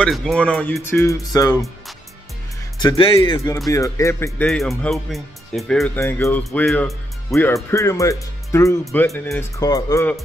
What is going on YouTube? So today is gonna be an epic day, I'm hoping. If everything goes well, we are pretty much through buttoning this car up.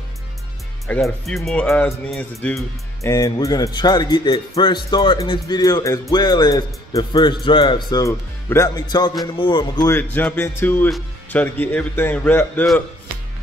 I got a few more odds and ends to do, and we're gonna try to get that first start in this video as well as the first drive. So without me talking anymore, I'm gonna go ahead and jump into it, try to get everything wrapped up.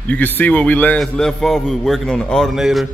You can see where we last left off, we were working on the alternator.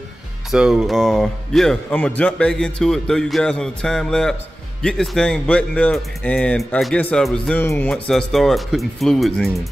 So uh, yeah, I'm gonna jump back into it, throw you guys on the time lapse, get this thing buttoned up, and I guess I'll resume once I start putting fluids in.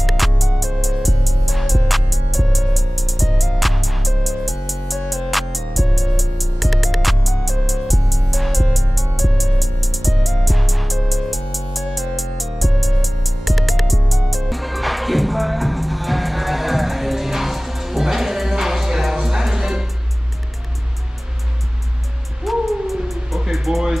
Boys.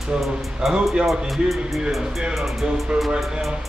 So I hope y'all can hear me good. I'm standing on the GoPro right now,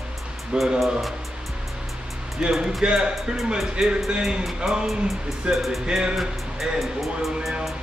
but uh, yeah, we got pretty much everything on except the header and oil now.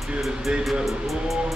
Fill this baby up with oil.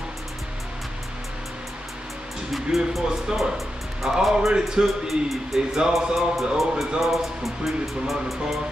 Should be good for a start. I already took the exhaust off, the old exhaust, completely from under the car.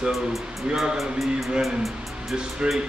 So we are gonna be running just straight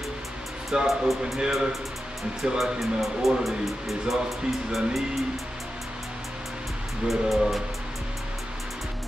stock open header until I can uh, order the exhaust pieces I need. But uh,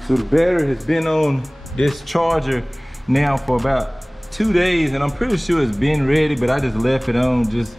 so the battery has been on this charger now for about two days and I'm pretty sure it's been ready, but I just left it on just,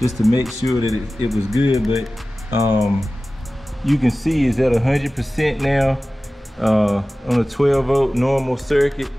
just to make sure that it, it was good. But um, you can see it's at 100% now uh, on a 12 volt normal circuit.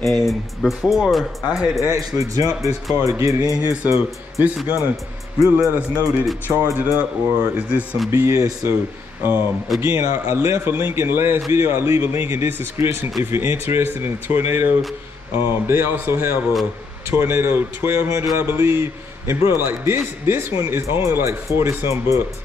And before I had actually jumped this car to get it in here. So this is gonna really let us know that it charged it up or is this some BS. So um, again, I, I, left a link in the last video. I'll leave a link in this description if you're interested in the Tornado. Um, they also have a Tornado 1200, I believe. And bro, like this, this one is only like 40 some bucks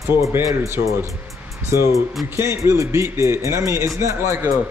for a battery charger. So you can't really beat that. And I mean, it's not like a,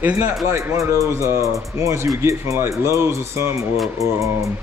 it's not like one of those uh, ones you would get from like Lowe's or something or, or, um,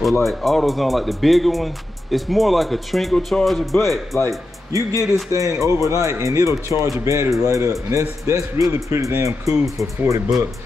or like AutoZone, like the bigger one. It's more like a trickle charger, but like you get this thing overnight and it'll charge your battery right up. And that's, that's really pretty damn cool for 40 bucks.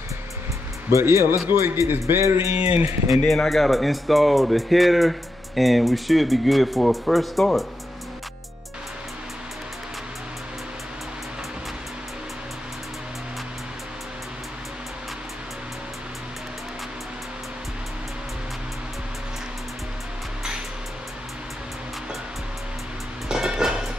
But yeah, let's go ahead and get this battery in and then I gotta install the header and we should be good for a first start.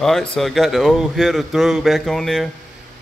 All right, so I got the old header throw back on there.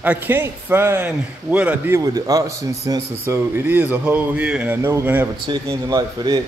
I can't find what I did with the oxygen sensor, so it is a hole here, and I know we're gonna have a check engine light for that.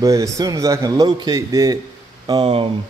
But as soon as I can locate that, um,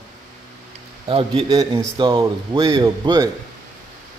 I'll get that installed as well. But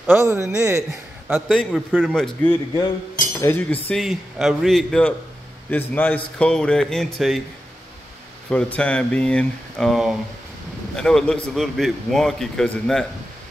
other than that, I think we're pretty much good to go. As you can see, I rigged up this nice cold air intake for the time being. Um, I know it looks a little bit wonky because it's not,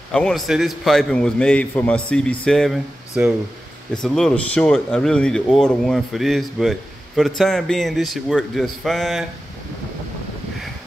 I want to say this piping was made for my CB7, so it's a little short. I really need to order one for this, but for the time being, this should work just fine.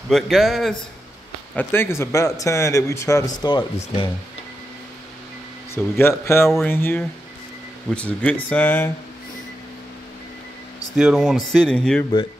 But guys, I think it's about time that we try to start this thing. So we got power in here, which is a good sign. Still don't want to sit in here, but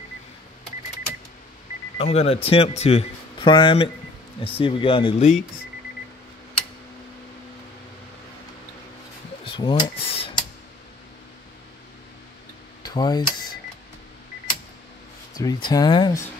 I'm gonna attempt to prime it and see if we got any leaks. Just once, twice, three times.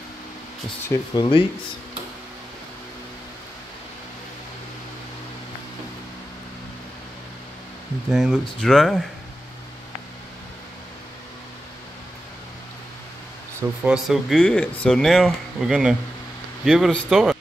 Let's check for leaks. Everything looks dry. So far so good. So now we're gonna give it a start.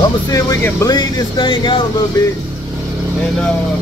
I'm gonna see if we can bleed this thing out a little bit. And uh,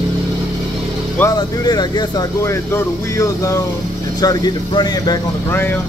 while I do that, I guess I'll go ahead and throw the wheels on and try to get the front end back on the ground.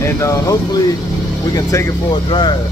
And uh, hopefully we can take it for a drive.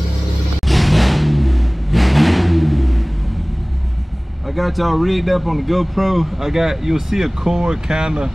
I got y'all rigged up on the GoPro. I got, you'll see a cord kinda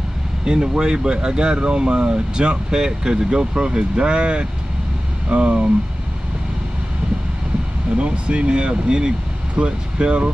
in the way, but I got it on my jump pack because the GoPro has died. Um, I don't seem to have any clutch pedal.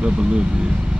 She up a little bit.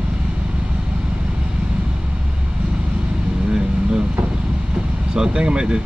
So I think I'm at the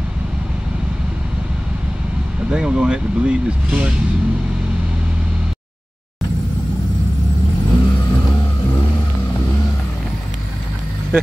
I think I'm gonna have to bleed this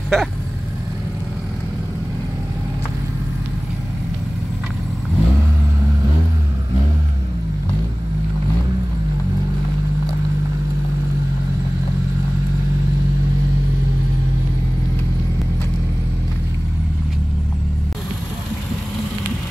clutch.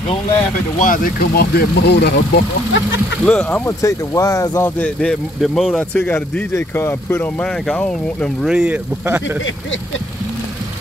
Don't laugh at the wires, they come off that motor, boy. Look, I'm gonna take the wires off that, that the motor I took out of DJ car and put on mine cause I don't want them red wires.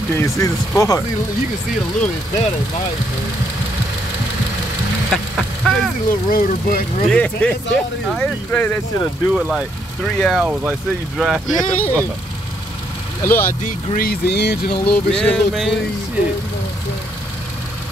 can you see the spark? See, you can see it a little bit better at night, man. you see a little rotor button, rotor Yeah, That's all it is. I illustrated that shit'll do it like three hours. Like say you drive that far. Look, I degrease the engine a little bit, shit Yeah, a little man, clean. shit. you know what I'm saying?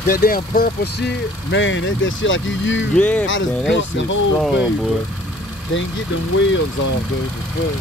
That damn purple shit, man, that, that shit like you use. Yeah, I just man, that shit's the whole strong, thing, boy. They ain't get them wheels off, though. Before.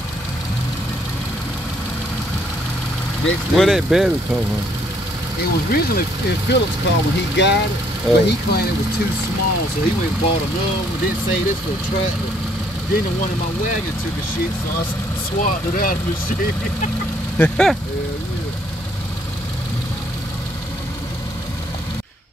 Next Where that battery come from? It was originally in Phillips' car when he got it, Oh. but he claimed it was too small, so he went and bought another one. Didn't say this for a tractor. Then the one in my wagon took a shit, so I swapped it out of the shit. Yeah.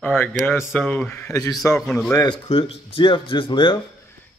All right, guys. So as you saw from the last clips, Jeff just left,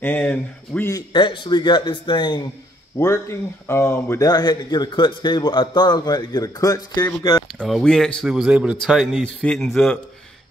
and we actually got this thing working um, without having to get a clutch cable. I thought I was going to to get a clutch cable, guys. Uh, we actually was able to tighten these fittings up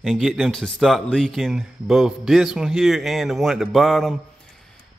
and get them to stop leaking. Both this one here and the one at the bottom.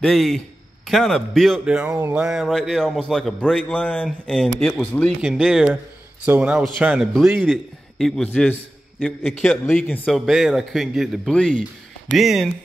They kind of built their own line right there, almost like a brake line, and it was leaking there. So when I was trying to bleed it, it was just, it, it kept leaking so bad I couldn't get it to bleed. Then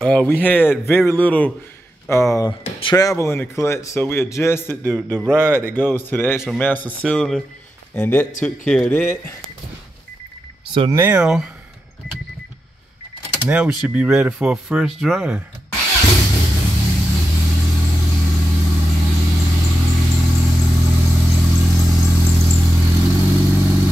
uh, we had very little uh, travel in the clutch, so we adjusted the, the rod that goes to the actual master cylinder, and that took care of that. So now, now we should be ready for a first drive.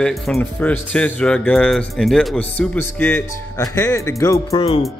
Back from the first test drive, guys, and that was super sketch. I had the GoPro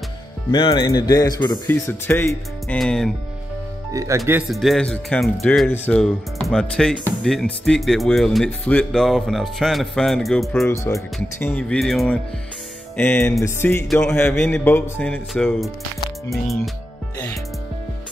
mounted in the dash with a piece of tape, and it, I guess the dash was kind of dirty, so my tape didn't stick that well, and it flipped off, and I was trying to find the GoPro so I could continue videoing, and the seat don't have any bolts in it, so, I mean,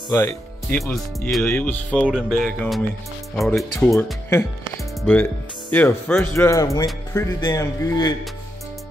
like, it was, yeah, it was folding back on me, all that torque. but yeah, first drive went pretty damn good.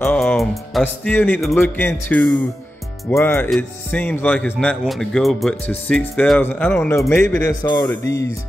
Um, I still need to look into why it seems like it's not wanting to go but to 6,000. I don't know, maybe that's all that these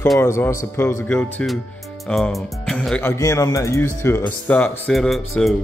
cars are supposed to go to. Um, again, I'm not used to a stock setup, so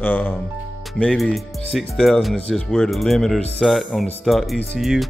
um, maybe 6,000 is just where the limiter is set on the stock ECU.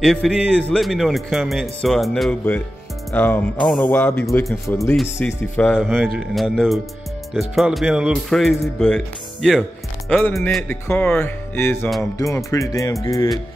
If it is, let me know in the comments so I know, but um, I don't know why I'd be looking for at least 6,500, and I know that's probably been a little crazy, but yeah. Other than that, the car is um, doing pretty damn good.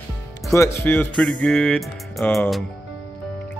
Clutch feels pretty good. Um,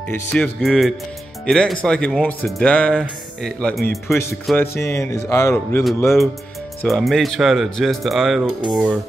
it shifts good. It acts like it wants to die. It, like when you push the clutch in, it's idled really low. So I may try to adjust the idle or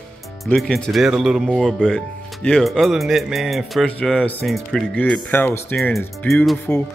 look into that a little more. But yeah, other than that, man, first drive seems pretty good. Power steering is beautiful.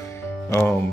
Um,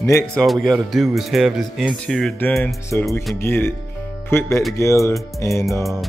next, all we gotta do is have this interior done so that we can get it put back together and um,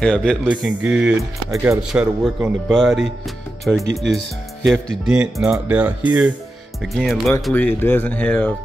have that looking good. I gotta try to work on the body, try to get this hefty dent knocked out here. Again, luckily it doesn't have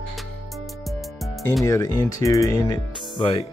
any of the interior in it, like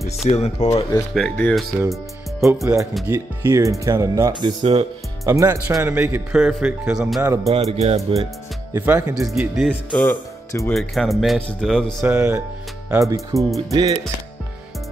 the ceiling part that's back there. So hopefully I can get here and kind of knock this up. I'm not trying to make it perfect because I'm not a body guy, but if I can just get this up to where it kind of matches the other side, I'll be cool with that.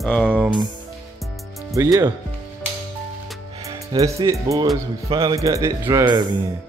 Um, but yeah, that's it, boys. We finally got that drive in.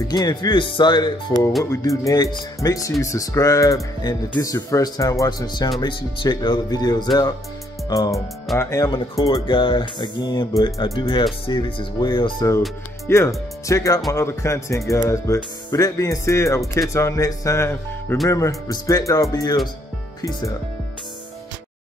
Again, if you're excited for what we do next, make sure you subscribe. And if this is your first time watching this channel, make sure you check the other videos out. Um, I am an Accord guy again, but I do have Civics as well. So yeah, check out my other content, guys. But with that being said, I will catch y'all next time. Remember, respect all bills. Peace out.